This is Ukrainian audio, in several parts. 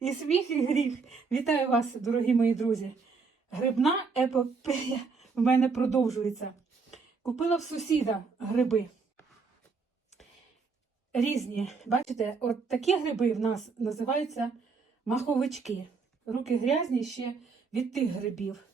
І сміх, і гріх. Вітаю вас, дорогі мої друзі. Грибна епопея в мене продовжується. Купила в сусіда гриби. Різні. Бачите, от такі гриби в нас називаються маховички. Руки грязні ще від тих грибів.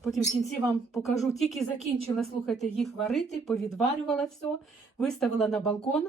Потім в кінці вам покажу. Тільки закінчила, слухайте, їх варити, повідварювала все, виставила на балкон.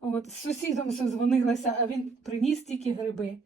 От, з сусідом созвонилася, а він приніс тільки гриби.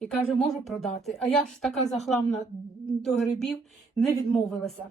І каже, можу продати. А я ж така захламна до грибів, не відмовилася.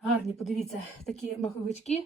Гарні, подивіться, такі маховички.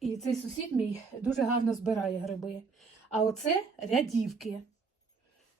І цей сусід мій дуже гарно збирає гриби. А оце рядівки.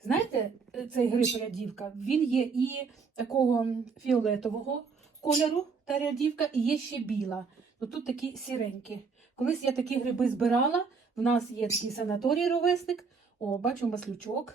Знаєте, цей гриб рядівка, він є і такого фіолетового кольору та рядівка, і є ще біла. Ну тут такі сіренькі. Колись я такі гриби збирала. В нас є такий санаторій ровесник. О, бачу маслючок.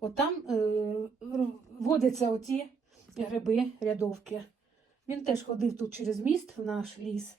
От там е, водяться оці гриби рядовки. Він теж ходив тут через міст в наш ліс.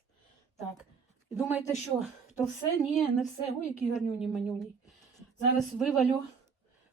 Так. Думаєте, що то все? Ні, не все. Ой, які гарнюні манюні. Зараз вивалю,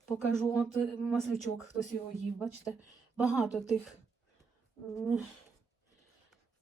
покажу от е, маслючок, хтось його їв. Бачите, багато тих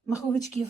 маховичків.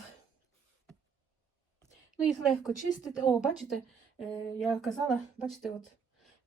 Їх легко чистити. О, бачите, е, я казала, бачите, от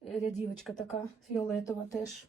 е, рядівочка така фіолетова теж.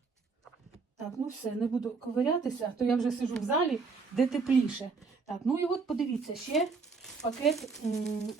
Так, ну все, не буду ковирятися, то я вже сижу в залі, де тепліше. Так, ну і от подивіться, ще пакет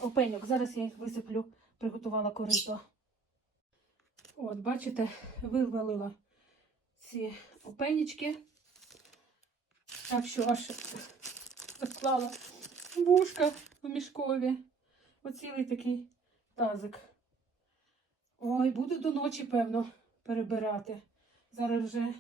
опеньок. Зараз я їх висиплю, приготувала корито. От, бачите, вивалила ці опенічки. Так що аж склала вушка в мішкові. Оцілий такий тазик. Ой, буду до ночі, певно, перебирати. Зараз вже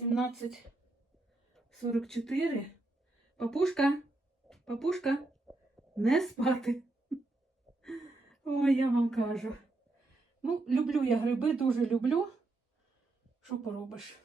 17.44. Папушка, папушка, не спати. Ой, я вам кажу. Ну, люблю я гриби, дуже люблю. Що поробиш?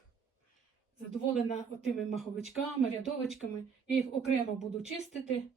Задоволена отими маховичками, рядовочками. Я їх окремо буду чистити.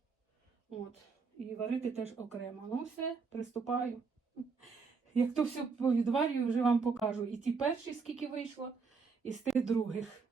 От. І варити теж окремо. Ну, все, приступаю. Як то все повідварюю, вже вам покажу. І ті перші, скільки вийшло, і з тих других.